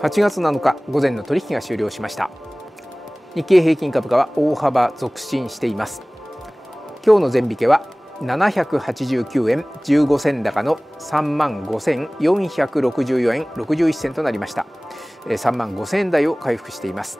8月7日午前の取引が終了しました。日経平均株価は大幅続伸しています。今日の前引けは789円15銭高の3万5464円61銭となりました。3万5000円台を回復しています。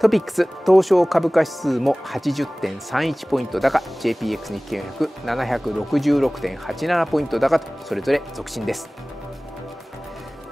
トピックス東証株価指数も80.31ポイント高。JPX 日経766.87ポイント高とそれぞれ続伸です。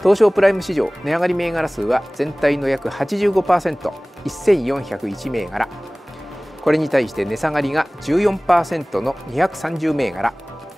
東証プライム市場値上がり銘柄数は全体の約 85%1401 銘柄。これに対して値下がりが14%の230銘柄。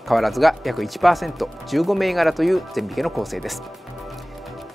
変わらずが約 1%15 銘柄という全引けの構成です。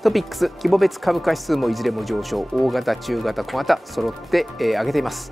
トピックス規模別株価指数もいずれも上昇。大型中型小型揃って、えー、上げています、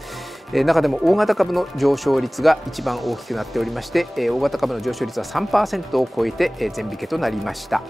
えー、中でも大型株の上昇率が一番大きくなっておりまして、えー、大型株の上昇率は3%を超えて、えー、全引けとなりました、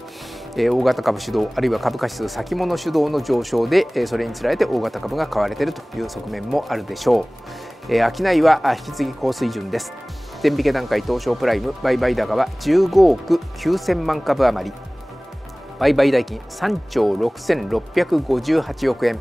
大型株主導あるいは株価指数先物主導の上昇で、それにつられて大型株が買われているという側面もあるでしょう、商いは引き継ぎ高水準です。全引け段階東証プライム売買高は15億9000万株余り。売買代金3兆6658億円、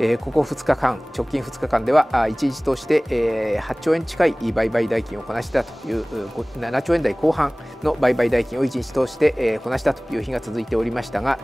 えー、ここ2日間直近2日間では1日として、えー、8兆円近い売買代金をこなしたという7兆円台後半の売買代金を1日通して、えー、こなしたという日が続いておりましたが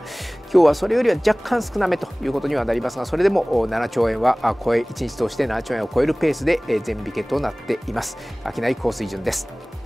今日はそれよりは若干少なめということにはなりますがそれでも7兆円は超え1日通して7兆円を超えるペースで全引けとなっています。商い高水準です。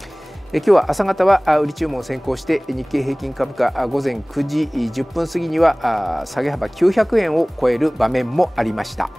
今日は朝方は売り注文を先行して日経平均株価午前9時10分過ぎには下げ幅900円を超える場面もありました。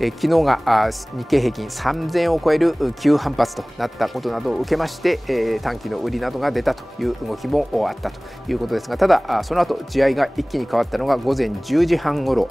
え昨日が日経平均3000を超える急反発となったことなどを受けまして、え短期の売りなどが出たという動きもあったということですがただその後地合いが一気に変わったのが午前10時半ごろ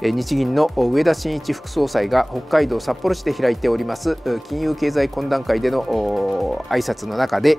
日銀の上田真一副総裁が北海道札幌市で開いております金融経済懇談会での挨拶の中で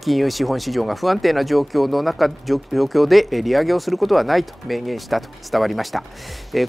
金融資本市場が不安定な状況の中状況で利上げをすることはないと明言したと伝わりました。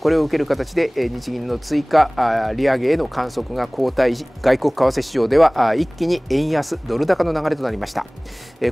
これを受ける形で日銀の追加加利上げへの観測が後退し外国為替市場では一気に円安ドル高の流れとなりました。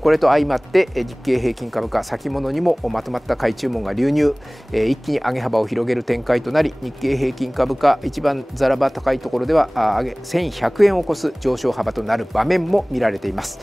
これと相まって日経平均株価先物にもまとまった買い注文が流入。一気に上げ幅を広げる展開となり日経平均株価一番ざらば高いところでは上げ1100円を超す上昇幅となる場面も見られています。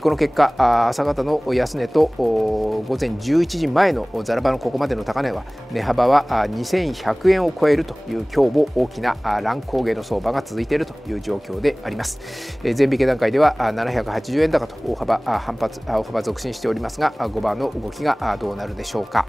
この結果朝方の安値と午前11時前のざらばのここまでの高値は値幅は2100円を超えるという今日も大きな乱高下の相場が続いているという状況であります。前引け段階では780円高と大幅反発大幅続伸しておりますが5番の動きがどうなるでしょうか。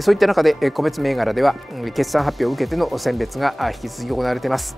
そういった中で個別銘柄では決算発表を受けての選別が引き続き行われています。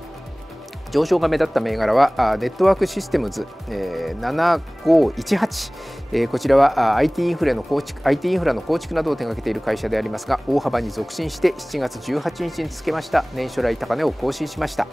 上昇が目立った銘柄はネットワークシステムズ7518こちらは IT インフレの構築 IT インフラの構築などを手掛けている会社でありますが大幅に続伸して7月18日につけました。年初来高値を更新しました。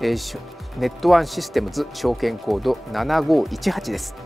ネットワンシステムズ証券コード7518です。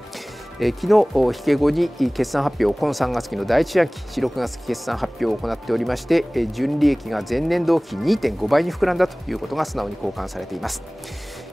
え昨日引け後に決算発表今3月期の第一四半期4、6月期決算発表を行っておりまして純利益が前年同期2.5倍に膨らんだということが素直に交換されています。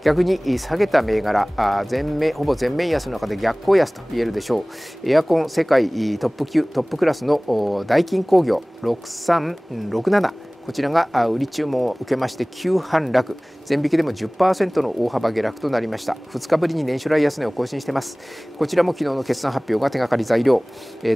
逆に下げた銘柄全面ほぼ全面安の中で逆行安と言えるでしょう。エアコン世界トップ級トップクラスのダイキン工業6367こちらが売り注文を受けまして急反落。全引きでも10%の大幅下落となりました。2日ぶりに年初来安値を更新しています。こちらも昨日の決算発表が手がかり材料。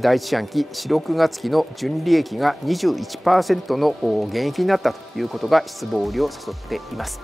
第一四半期4、6月期の純利益が21%の減益になったということが失望売りを誘っています。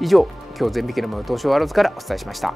以上今日全引きのもの東証アローズからお伝えしました。